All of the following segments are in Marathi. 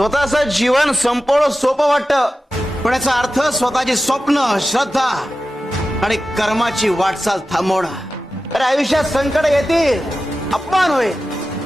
स्वतःचं जीवन संपवणं सोपं वाटतं. पण याचा अर्थ स्वतःची स्वप्न श्रद्धा आणि कर्माची वाटचाल थांबवणं. अरे आयुष्यात संकट येतील अपमान होईल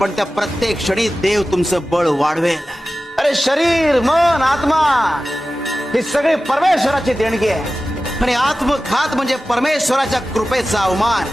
पण त्या प्रत्येक क्षणी देव तुमचं बळ वाढवेल. अरे शरीर मन आत्मा ही सगळी परमेश्वराची देणगी आहे. आणि आत्मघात म्हणजे परमेश्वराच्या कृपेचा अवमान.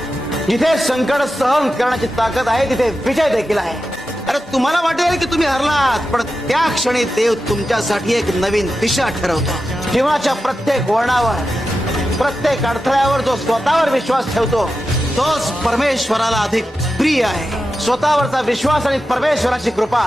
जिथे संकट सहन करण्याची ताकद आहे तिथे विजय देखील आहे. अरे तुम्हाला वाटेल की तुम्ही हरलात पण त्या क्षणी देव तुमच्यासाठी एक नवीन दिशा ठरवतो. जीवनाच्या प्रत्येक वळणावर प्रत्येक अडथळ्यावर जो स्वतःवर विश्वास ठेवतो तोच परमेश्वराला अधिक प्रिय आहे. स्वतःवरचा विश्वास आणि परमेश्वराची कृपा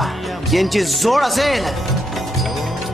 यांची जोड असेल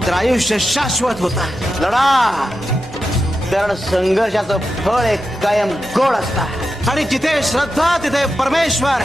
तर आयुष्य शाश्वत होता. लढा! कारण संघर्षाचं फळ एक कायम गोड असतात आणि जिथे श्रद्धा तिथे परमेश्वर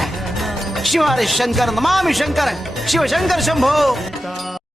शिवारे शंकर नमामि शंकर शिवशंकर शंभो!